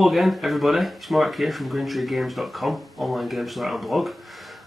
Hello again, everybody. It's Mark here from GrimTreeGames.com, online game store and blog.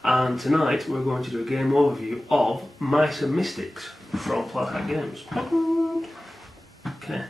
And tonight we're going to do a game overview of Mice and Mystics from Plaid Hat Games. Okay.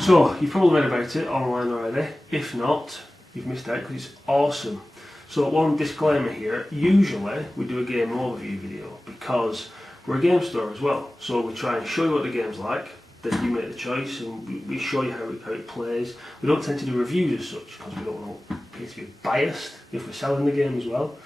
So, you've probably read about it online already. If not, you've missed out because it's awesome. So, one disclaimer here usually we do a game overview video because we're a game store as well. So, we try and show you what the game's like, you make the choice and we show you how it, how it plays. We don't tend to do reviews as such because we don't want to appear to be biased if we're selling the game as well.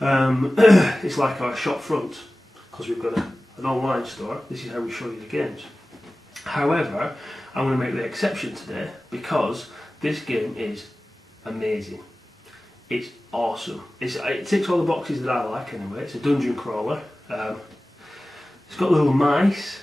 Um, it's like our shop front because we've got a, an online store. This is how we show you the games. However, I'm going to make the exception today because this game is amazing. It's awesome. It's, it ticks all the boxes that I like anyway. It's a dungeon crawler. Um, it's got little mice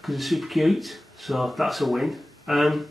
because they're super cute, so that's a win. Um,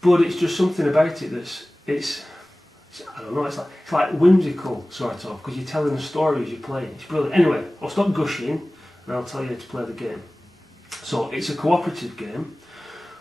but it's just something about it that's it's, it's, I don't know it's like it's like whimsical sort of because you're telling a story as you play. It's brilliant. Anyway, I'll stop gushing and I'll tell you how to play the game. So it's a cooperative game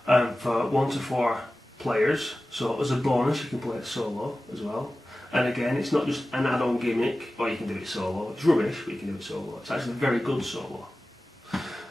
um, for one to four players. So as a bonus, you can play it solo as well. And again, it's not just an add-on gimmick, or you can do it solo. It's rubbish, but you can do it solo. It's actually very good solo.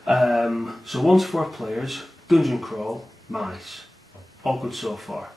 Um, so to four players, dungeon crawl, mice, all good so far.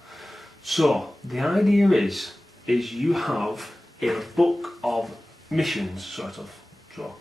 So the idea is, is you have a book of missions, sort of. So,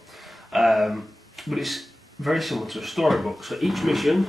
um, but it's very similar to a storybook. So each mission,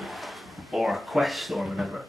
or a quest, or whatever,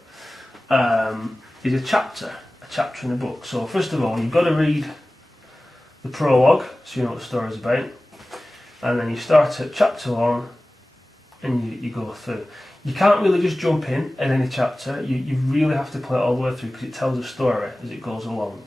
um, is a chapter, a chapter in the book. So first of all, you've got to read the prologue, so you know what the story is about, and then you start at chapter one and you, you go through. You can't really just jump in at any chapter. You, you really have to play it all the way through because it tells a story as it goes along.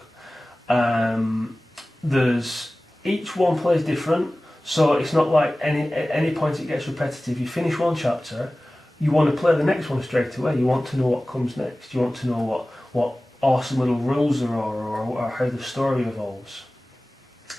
Um, there's each one plays different, so it's not like any at any point it gets repetitive. You finish one chapter, you want to play the next one straight away. You want to know what comes next. You want to know what what awesome little rules there are or, or how the story evolves.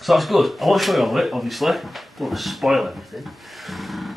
So that's good. I won't show you all of it, obviously. Don't spoil everything.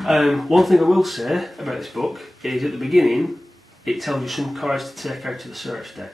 Um, one thing I will say about this book is at the beginning it tells you some cards to take out to the search deck.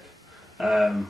Um,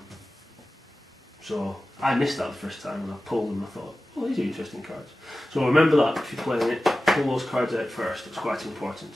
so I missed that the first time and I pulled them I thought, oh, these are interesting cards. So remember that if you're playing it, pull those cards out first. It's quite important.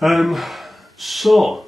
Um, so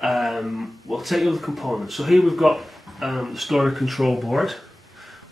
um, we'll take the components. So here we've got um, the story control board.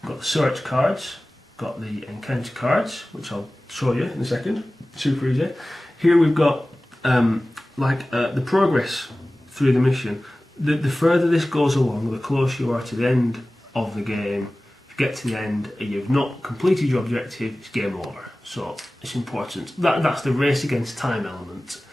Got the search cards got the encounter cards, which I'll show you in a second. Super easy. Here we've got um, like uh, the progress through the mission. The, the further this goes along, the closer you are to the end of the game. If you get to the end and you've not completed your objective, it's game over. So it's important. That, that's the race against time element.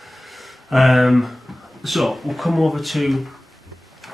Um, so we'll come over to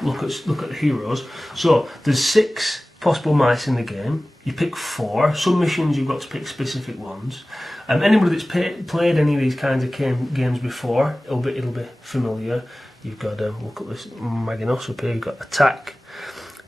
look at look at the heroes. So there's six possible mice in the game. You pick four. Some missions you've got to pick specific ones. Um, anybody that's pay, played any of these kinds of game, games before, it'll be it'll be familiar. You've got um, look at this Magnus up here. You've got attack,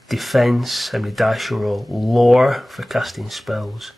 defense, how many dice you roll, lore for casting spells,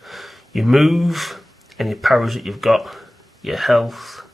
your move, any powers that you've got, your health,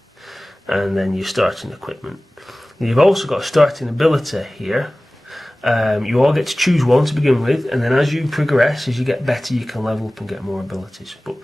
and then your starting equipment. And you've also got a starting ability here, um, you all get to choose one to begin with, and then as you progress, as you get better, you can level up and get more abilities. But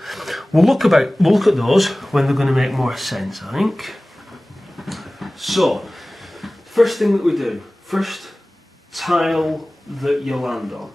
we'll look about we'll look at those when they're going to make more sense, I think. So, first thing that we do, first tile that you land on,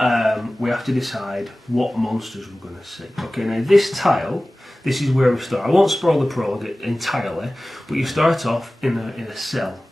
um, we have to decide what monsters we're going to see. Okay, now this tile, this is where we start. I won't spoil the prologue entirely, but you start off in a in a cell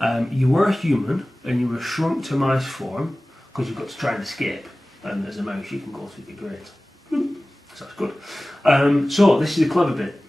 um, you were a human and you were shrunk to mice form because you've got to try and escape. And as a mouse, you can go through the grate. So that's good. Um, so this is a clever bit.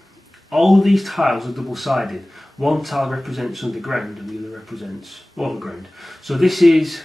All of these tiles are double-sided. One tile represents underground and the other represents overground. So this is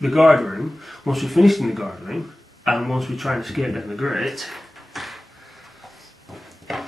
the guard room. Once we've finished in the guard room, and once we try and escape down the grate,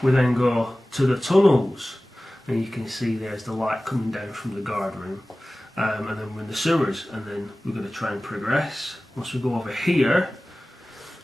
we then go to the tunnels and you can see there's the light coming down from the guard room um, and then we're in the sewers and then we're going to try and progress once we go over here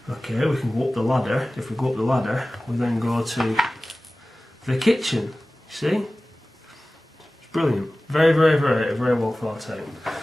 okay we can go up the ladder if we go up the ladder we then go to the kitchen see it's brilliant. Very, very, very, very well thought out.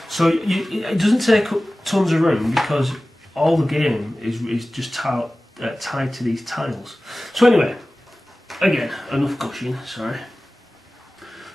So you, it doesn't take up tons of room because all the game is is just uh, tied to these tiles. So anyway, again, enough gushing. Sorry.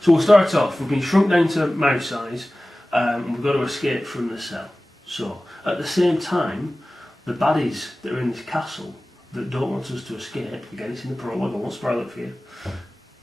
So we'll start off. We've been shrunk down to mouse size, um, and we've got to escape from the cell. So at the same time, the baddies that are in this castle that don't want us to escape. Again, it's in the prologue. I won't spoil it for you.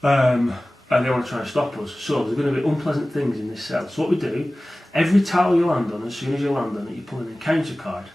Um, and they want to try and stop us. So there's going to be unpleasant things in this cell. So what we do, every tile you land on, as soon as you land on it, you pull an encounter card,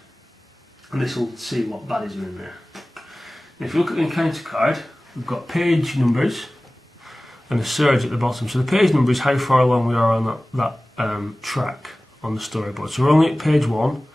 and this will see what baddies are in there. If you look at the encounter card, we've got page numbers and a surge at the bottom. So the page number is how far along we are on that, that um, track on the storyboard. So we're only at page one.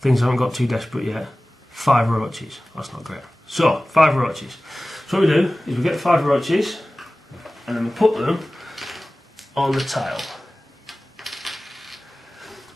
Things haven't got too desperate yet. Five roaches. That's not great. So, five roaches. So what we do is we get five roaches and then we put them on the tile.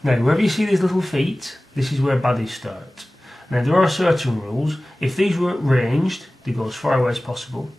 Now, wherever you see these little feet, this is where baddies start. Now, there are certain rules. If these weren't ranged, they go as far away as possible.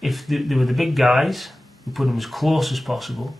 If they, they were the big guys, we put them as close as possible.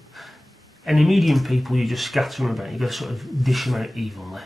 Any medium people, you just scatter them about. You've got to sort of dish them out evenly.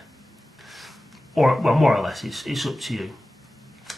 Or, well, more or less, it's, it's up to you.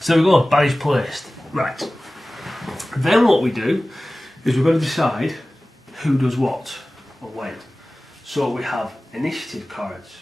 So we've go, baddies placed. Right. Then what we do is we've got to decide who does what or when. So we have initiative cards.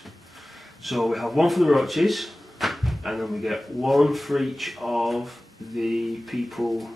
So we have one for the roaches, and then we get one for each of the people,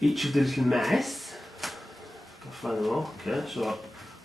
each of the little mice. Find them all. Okay, so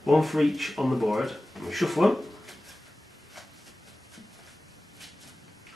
one for each on the board. We shuffle them.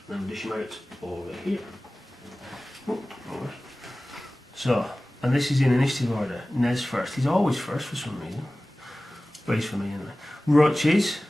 And then dish them out over here. Oh, alright. So, and this is in initiative order. Nez first. He's always first for some reason. But he's for me anyway. Roaches,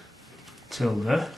Tilda,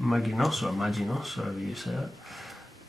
Maginos or Maginos, however you say it,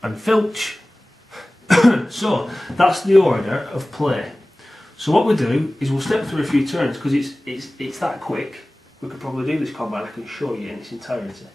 and Filch. so that's the order of play. So what we'll do is we'll step through a few turns because it's it's it's that quick. We could probably do this combat. I can show you in its entirety.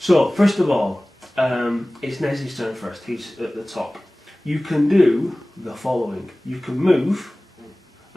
So first of all, um, it's Nez's turn first. He's at the top. You can do the following. You can move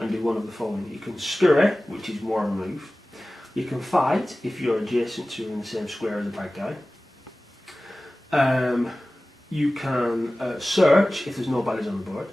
and do one of the following. You can scurry, which is more of a move. You can fight if you're adjacent to in the same square as the bad guy. Um, you can uh, search if there's no baddies on the board.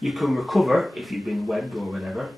You can recover if you've been webbed or whatever.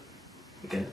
Again.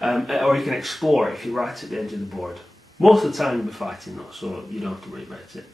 Um, or you can explore if you're right at the edge of the board. Most of the time you'll be fighting though, so you don't have to worry about it.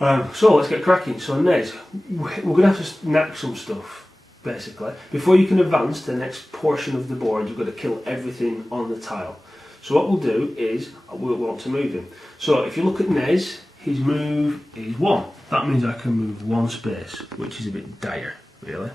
Um, so let's get cracking. So Nez, we're going to have to knack some stuff, basically. Before you can advance to the next portion of the board, you've got to kill everything on the tile. So what we'll do is, we'll want to move him. So if you look at Nez, his move is one. That means I can move one space, which is a bit dire, really.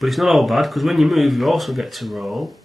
But it's not all bad, because when you move, you also get to roll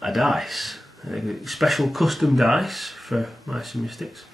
a dice. A special custom dice for and Mystics.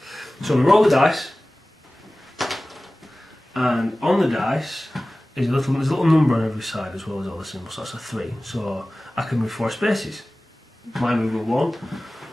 So we roll the dice, and on the dice is a little there's a little number on every side as well as all the symbols. So that's a three. So I can move four spaces. My movement one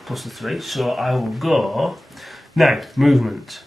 plus the three. So I will go now movement.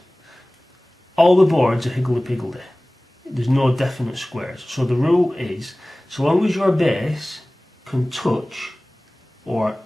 All the boards are higgledy piggledy. There's no definite squares. So the rule is so long as your base can touch or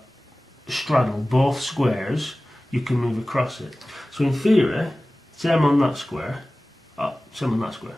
straddle both squares, you can move across it. So in theory, I'm on that square, oh, same on that square.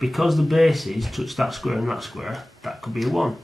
Because the bases touch that square and that square, that could be a 1.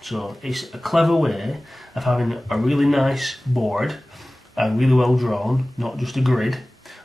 So it's a clever way of having a really nice board and really well drawn, not just a grid,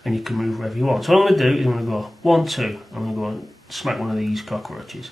and you can move wherever you want. So what I'm going to do is I'm going to go 1, 2, I'm going to go and smack one of these cockroaches.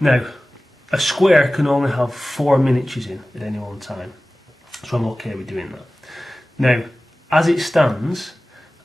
Now, a square can only have four miniatures in at any one time, so I'm okay with doing that. Now, as it stands,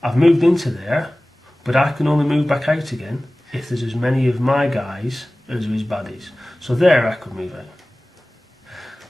I've moved into there, but I can only move back out again if there's as many of my guys as there is baddies. So there I could move out.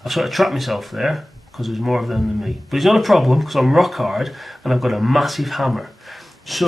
I've sort of trapped myself there because there's more of them than me. But it's not a problem because I'm rock hard and I've got a massive hammer. So,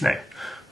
now,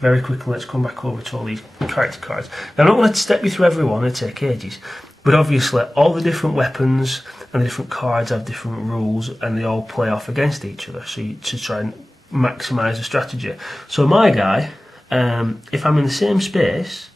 very quickly let's come back over to all these character cards. Now I'm not going to step you through every one, it'll take ages. But obviously all the different weapons and the different cards have different rules and they all play off against each other. So you, to try and maximise the strategy. So my guy, um, if I'm in the same space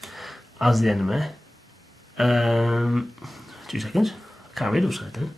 as the enemy, um, two seconds, I can't read upside down.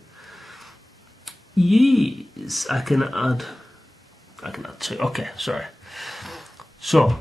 yes, I can add. I can add two. Okay, sorry. So,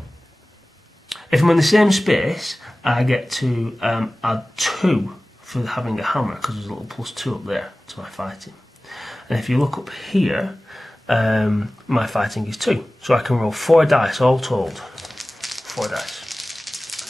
if I'm in the same space, I get to um, add two for having a hammer because there's a little plus two up there to my fighting. And if you look up here, um, my fighting is two. So I can roll four dice all told. Four dice.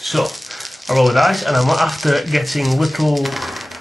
So I roll the dice and I'm after getting little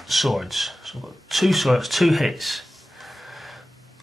swords. So I've got two swords, two hits.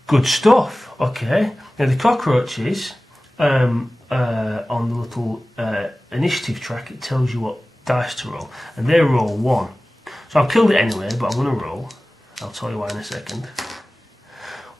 Good stuff. Okay. Now the cockroaches um, uh, on the little uh, initiative track, it tells you what dice to roll, and they roll one. So I've killed it anyway, but I'm going to roll. I'll tell you why in a second.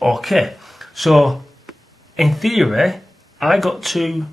Okay, so in theory, I got two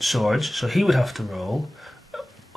swords, so he would have to roll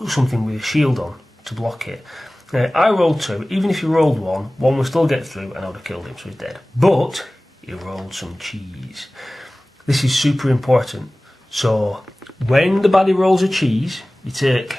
something with a shield on to block it. Now, I rolled two, even if he rolled one, one would still get through and I would have killed him, so he's dead. But he rolled some cheese. This is super important. So when the body rolls a cheese, you take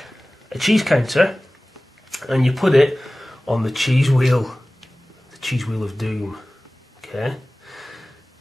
a cheese counter and you put it on the cheese wheel, the cheese wheel of doom. Okay.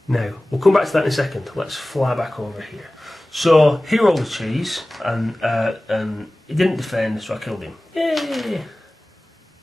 Now we'll come back to that in a second. Let's fly back over here. So he rolled the cheese and uh, and he didn't defend, so I killed him. Yay!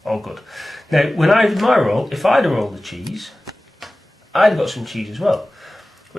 All good. Now when I did my roll, if I'd have rolled the cheese, I'd have got some cheese as well,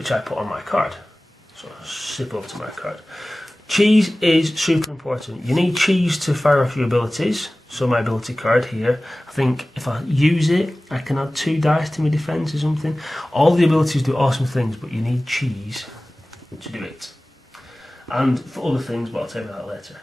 which I put on my card. So I'll sip over to my card. Cheese is super important. You need cheese to fire off your abilities. So my ability card here, I think if I use it, I can add two dice to my defense or something. All the abilities do awesome things, but you need cheese to do it. And for other things, but I'll tell you that later.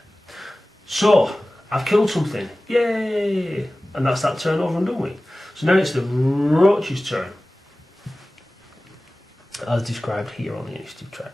So, I've killed something. Yay! And that's that turn over and done with. So now it's the roach's turn. As described here on the initiative track.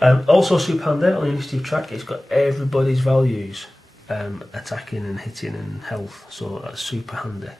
Um, also, super handy on the initiative track, it's got everybody's values um, attacking and hitting and health, so that's super handy.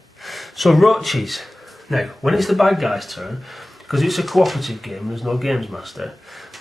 So, roaches. Now, when it's the bad guy's turn, because it's a cooperative game, there's no games master,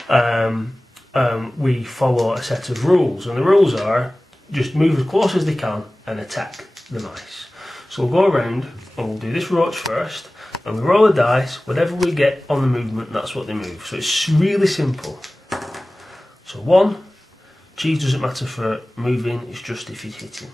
um, um, we follow a set of rules, and the rules are just move as close as they can and attack the mice. So we'll go around and we'll do this roach first, and we roll the dice, whatever we get on the movement, that's what they move. So it's really simple. So one, cheese doesn't matter for moving, it's just if he's hitting.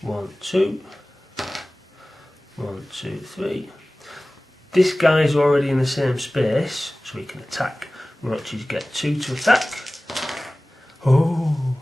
One, two, one, two, three. This guy's already in the same space, so he can attack. Roaches get two to attack. Oh,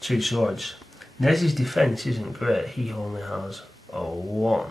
two swords. Nez's defence isn't great, he only has a one.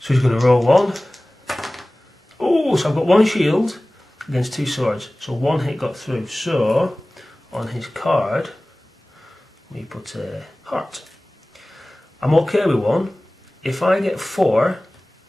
So he's going to roll one. Oh, so I've got one shield against two swords. So one hit got through. So on his card, we put a heart. I'm okay with one. If I get four,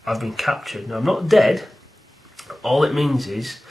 I've been captured. Now I'm not dead. All it means is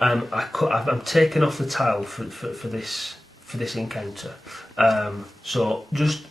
um, I I'm taken off the tile for, for, for this for this encounter. Um, so just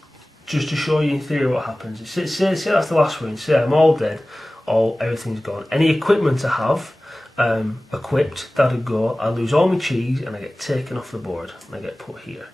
just to show you in theory what happens. Say, say, say that's the last one. Say I'm all dead. All everything's gone. Any equipment I have um, equipped, that'll go. I lose all my cheese and I get taken off the board and I get put here.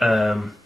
Um,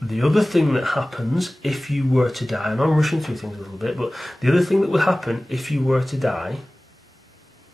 the other thing that happens if you were to die, and I'm rushing through things a little bit, but the other thing that would happen if you were to die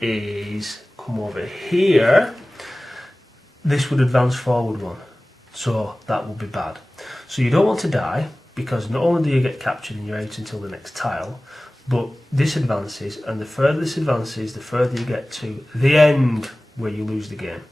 is come over here. This would advance forward one, so that would be bad. So you don't want to die because not only do you get captured and you're out until the next tile, but this advances, and the further this advances, the further you get to the end where you lose the game.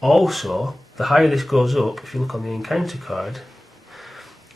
Also, the higher this goes up, if you look on the encounter card,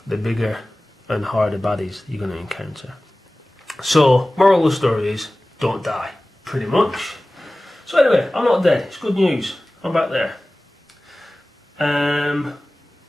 the bigger and harder baddies you're going to encounter. So, moral of the story is don't die, pretty much. So, anyway, I'm not dead. It's good news. I'm back there. Um,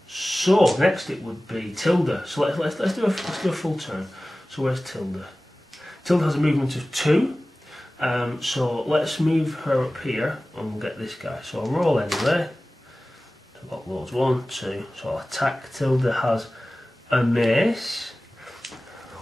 so, next it would be Tilda. So, let's, let's, let's, do, a, let's do a full turn. So, where's Tilda? Tilda has a movement of two. Um, so let's move her up here and we'll get this guy. So I'll roll anyway. So I've got loads, one, two. So I'll attack. Tilda has a mace,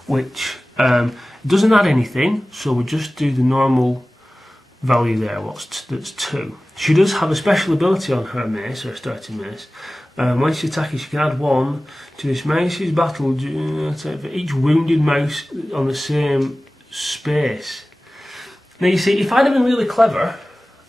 which um, doesn't add anything. So we just do the normal value there. What's that's two. She does have a special ability on her mace, her starting mace. Um, when she attacks, she can add one to this mace's battle for each wounded mouse on the same space. Now you see, if I'd have been really clever,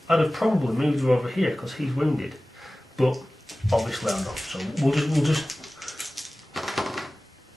I'd have probably moved her over here because he's wounded. But obviously I'm not, so we'll just we'll just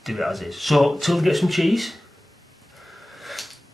do it as is. So Tilda gets some cheese.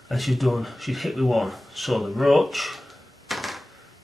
And she's done, she's hit with one. So the roach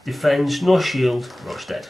defends, no shield, roach dead.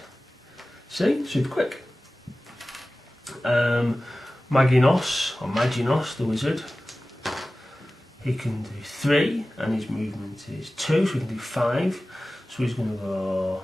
See, super quick. Um, Maginos, or Maginos, the wizard, he can do three, and his movement is two, so he can do five. So he's going to go.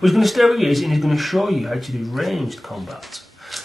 Well, he's going to stay where he is, and he's going to show you how to do ranged combat,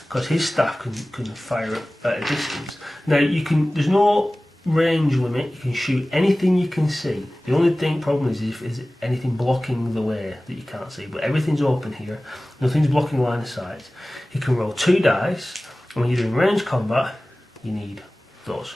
because his staff can can fire at a distance. Now you can. There's no range limit. You can shoot anything you can see. The only thing problem is if is anything blocking the way that you can't see. But everything's open here. Nothing's blocking line of sight. He can roll two dice, and when you're doing range combat, you need those.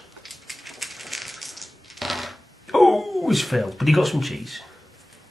Oh, he's failed, but he got some cheese.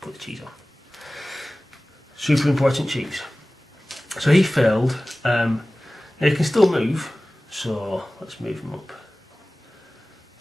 Put the cheese on. Super important cheese. So he failed. Um, now he can still move, so let's move him up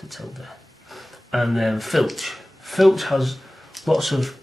to Tilda. And then Filch. Filch has lots of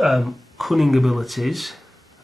um, cunning abilities.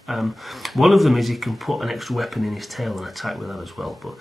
Um, one of them is he can put an extra weapon in his tail and attack with that as well, but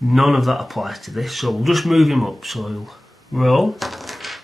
none of that applies to this. So we'll just move him up. So he'll roll,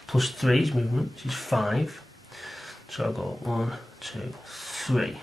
plus three is movement, which is five. So I've got one, two, three.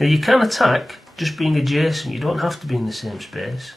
Now you can attack just being adjacent, you don't have to be in the same space.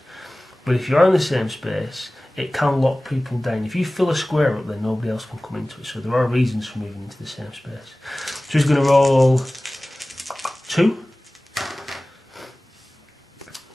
But if you're in the same space, it can lock people down. If you fill a square up, then nobody else can come into it. So there are reasons for moving into the same space. So he's going to roll two.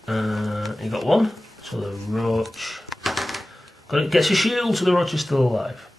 Uh, he got one. So the roach got it, gets a shield, so the roach is still alive.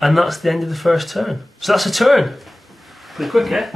And that's the end of the first turn. So that's a turn. Pretty quick, eh?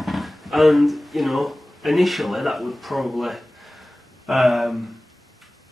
And, you know, initially that would probably... Um,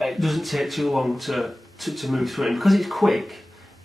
it doesn't take too long to to, to move through. And because it's quick,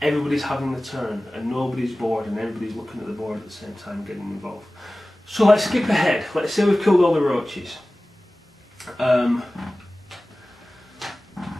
everybody's having the turn and nobody's bored and everybody's looking at the board at the same time getting involved. So let's skip ahead. Let's say we've killed all the roaches. Um,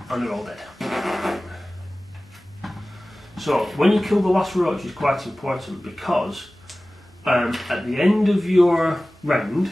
and they're all dead. So when you kill the last roach is quite important because um, at the end of your round,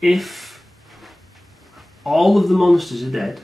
if all of the monsters are dead,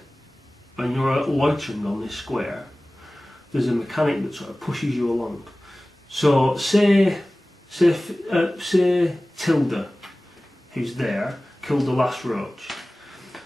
and you're loitering on this square, there's a mechanic that sort of pushes you along. So say, say, uh, say Tilda, who's there, killed the last roach.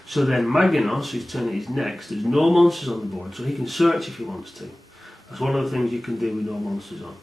So then Maginos, whose turn it is next, there's no monsters on the board, so he can search if he wants to. That's one of the things you can do with no monsters on.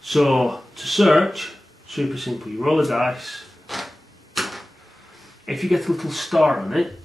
So to search, super simple. You roll a dice. If you get a little star on it,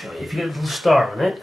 show you. If you get a little star on it,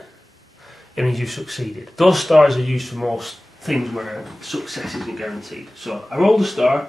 it means you've succeeded. Those stars are used for most things where success isn't guaranteed. So I rolled a star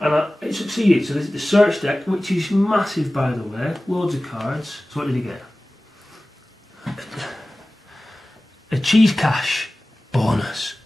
and I, it succeeded. So this is the search deck, which is massive by the way, loads of cards. So what did he get? A cheese cache bonus.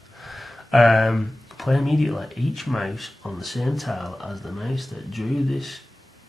Um, play immediately. Each mouse on the same tile as the mouse that drew this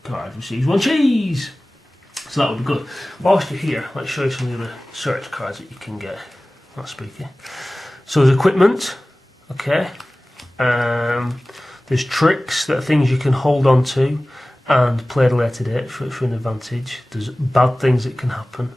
card receives one cheese. So that would be good. Whilst you're here, let's show you some of the search cards that you can get. Not speaking. So there's equipment, okay. Um, there's tricks that are things you can hold on to and play at a later date for, for an advantage. There's bad things that can happen.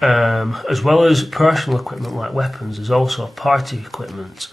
Um, as well as personal equipment like weapons, there's also party equipment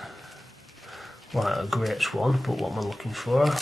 like a great one, but what am I looking for?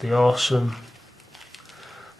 The awesome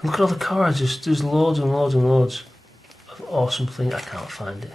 Look at all the cards, there's, loads and loads and loads of awesome things. I can't find it.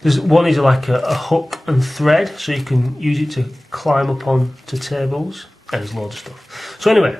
There's one is like a, a, hook and thread, so you can use it to climb up on to tables, and there's loads of stuff. So anyway,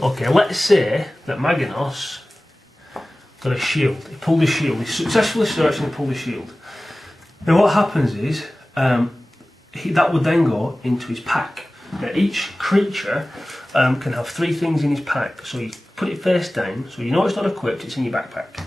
okay, let's say that Maginos got a shield. He pulled a shield. He successfully searched and pulled a shield. Now what happens is um, he, that would then go into his pack. Now each creature um, can have three things in his pack. So you put it face down, so you know it's not equipped, it's in your backpack.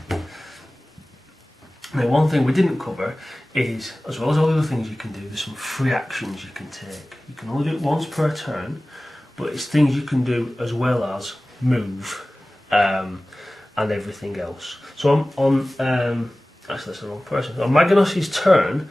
Now one thing we didn't cover is, as well as all the other things you can do, there's some free actions you can take. You can only do it once per turn, but it's things you can do as well as move um, and everything else. So on, on um, actually that's the wrong person. On Maginos' turn,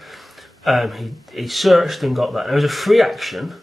Um, he, he searched and got that. Now, as a free action,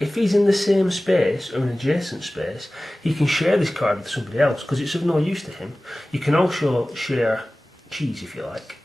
if he's in the same space or an adjacent space, he can share this card with somebody else because it's of no use to him. You can also share cheese if you like.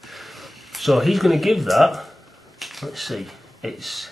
So he's going to give that, let's see, it's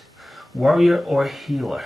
warrior or healer.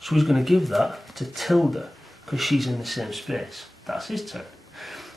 So he's going to give that to Tilda because she's in the same space. That's his turn.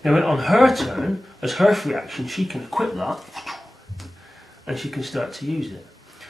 Now on her turn, as her free action, she can equip that and she can start to use it.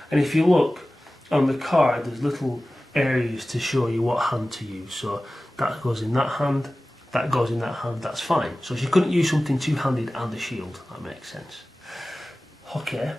And if you look on the card, there's little areas to show you what hand to use. So that goes in that hand, that goes in that hand, that's fine. So she couldn't use something two-handed and a shield, that makes sense. Okay.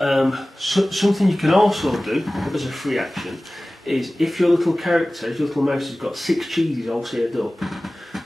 Um, so, something you can also do as a free action is if your little character, your little mouse has got six cheeses all saved up,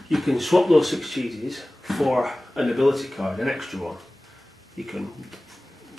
you can swap those six cheeses for an ability card, an extra one. You can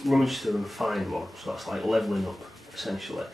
rummage through and find one, so that's like levelling up essentially.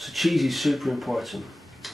So cheese is super important.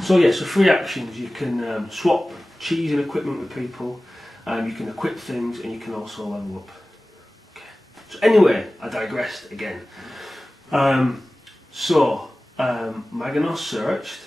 So yeah, so free actions, you can um, swap cheese and equipment with people, um, you can equip things and you can also level up. Okay. So anyway, I digressed again. Um, so, um, Maginos searched,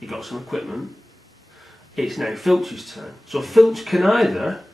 he got some equipment, it's now Filch's turn. So Filch can either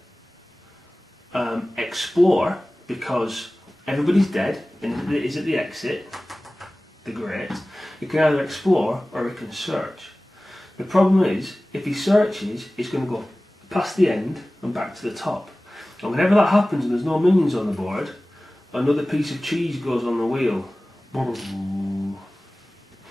um, explore because everybody's dead and is at the exit, the great. He can either explore or he can search. The problem is, if he searches, he's going to go past the end and back to the top. And whenever that happens and there's no minions on the board, another piece of cheese goes on the wheel.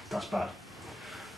That's bad.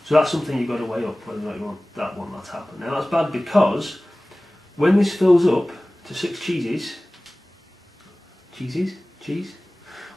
So that's something you've got to weigh up whether or not you want that one that's happened. Now that's bad because when this fills up to six cheeses, cheeses, cheese,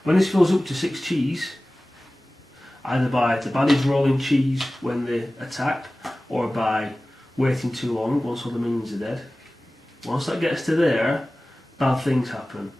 when this fills up to six cheese, either by the baddies rolling cheese when they attack or by waiting too long once all the minions are dead, once that gets to there, bad things happen.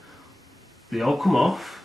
They all come off,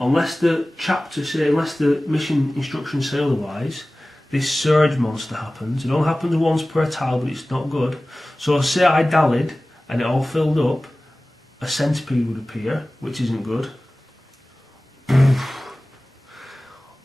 unless the chapter say, unless the mission instructions say otherwise, this surge monster happens. It only happens once per tile, but it's not good. So say I dallied and it all filled up, a centipede would appear, which isn't good.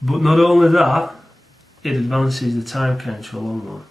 But not only that, it advances the time count counter a long one.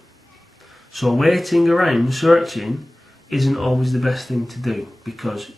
So waiting around, searching, isn't always the best thing to do because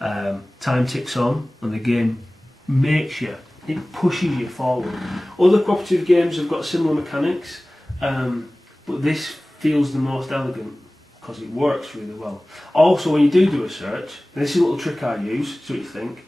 um, time ticks on and the game makes you, it pushes you forward. Other cooperative games have got similar mechanics, um, but this feels the most elegant because it works really well. Also, when you do do a search, this is a little trick I use, so you think.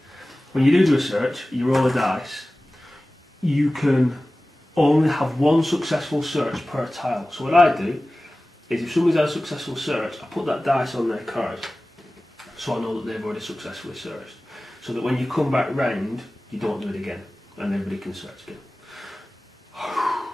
When you do do a search, you roll a dice, you can only have one successful search per tile. So what I do is if somebody's had a successful search, I put that dice on their card so I know that they've already successfully searched so that when you come back round, you don't do it again, and everybody can search again.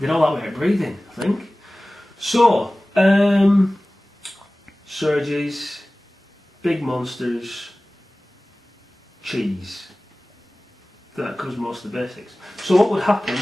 Did all that way of breathing, I think. So, um, surges, big monsters, cheese. That covers most of the basics. So what would happen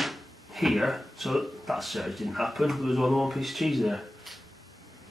here, so that surge didn't happen, there was only one piece of cheese there.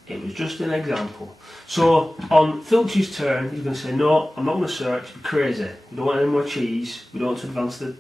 It was just an example. So on Filch's turn, he's going to say, no, I'm not going to search, be crazy. We don't want any more cheese, we don't want to advance the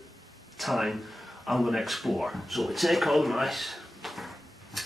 time, I'm going to explore. So we take all the mice,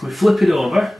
we flip it over,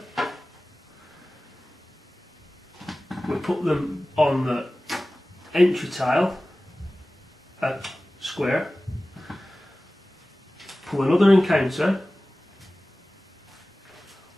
we put them on the entry tile at square, pull another encounter,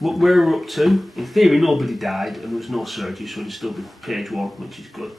what we're up to, in theory nobody died and there was no surgery so it'd still be page one which is good.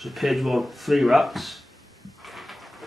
So page one, three rats,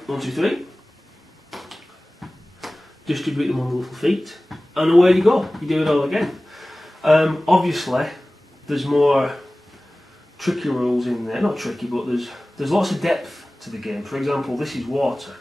one, two, three. Distribute them on the little feet and away you go, you do it all again. Um, obviously there's more tricky rules in there, not tricky but there's there's lots of depth to the game. For example this is water,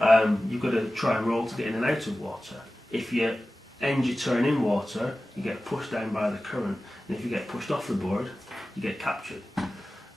um, you've got to try and roll to get in and out of water. If you end your turn in water, you get pushed down by the current, and if you get pushed off the board, you get captured.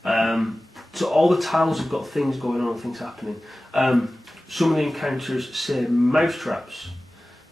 Um, so all the tiles have got things going on, things happening. Um, some of the encounters say mouse traps.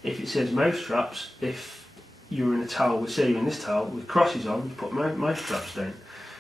If it says mouse traps, if you're in a tile, we say you're in this tile with crosses on, you put mouse traps down.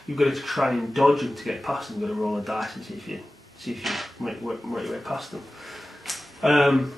You've got to try and dodge them to get past them. You've got to roll a dice and see if you see if you make, work, your way past them. Um,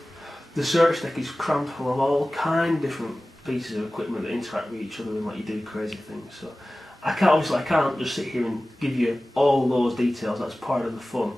the search deck is crammed full of all kind of different pieces of equipment that interact with each other and let you do crazy things. So I can't obviously I can't just sit here and give you all those details. That's part of the fun,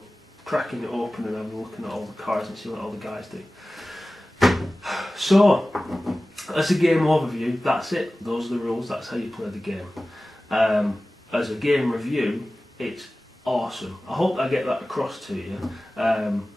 cracking it open and having looking at all the cards and see what all the guys do. So, as a game overview, that's it. Those are the rules. That's how you play the game. Um, as a game review, it's awesome. I hope I get that across to you. Um,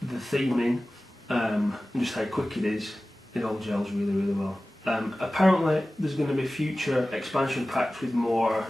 the theming um, and just how quick it is, it all gels really, really well. Um, apparently, there's going to be future expansion packs with more,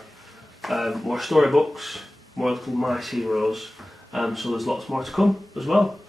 um, more storybooks, more little mice heroes. Um, so there's lots more to come as well.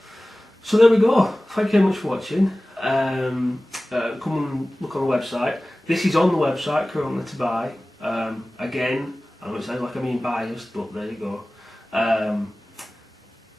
So there we go. Thank you very much for watching. Um, uh, come and look on the website. This is on the website currently to buy. Um, again, I know it sounds like I'm being biased, but there you go. Um,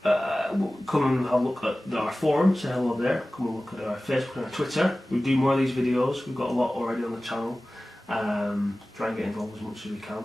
uh, come and have a look at our forum, say hello there. Come and look at our Facebook and our Twitter. We do more of these videos. We've got a lot already on the channel. Um, try and get involved as much as we can.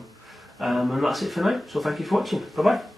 Um, and that's it for now. So thank you for watching. Bye bye.